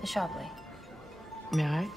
The Chablis. May I?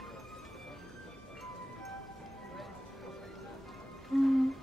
Mm.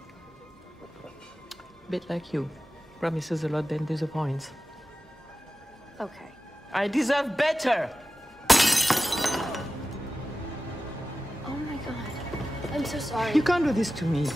Bit like you. Promises a lot, then disappoints. Okay. I deserve better! Oh my god. I'm so sorry. You can't do this to me.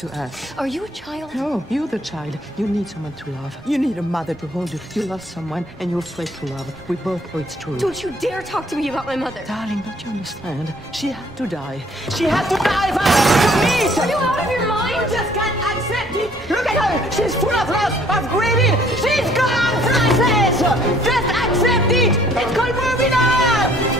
To us. Are you a child? No, you're the child. You need someone to love. You need a mother to hold you. You love someone and you're afraid to love. We both know it's true. Don't you dare talk to me about my mother. Darling, don't you understand? She had to die. She had to die for us to meet! Are you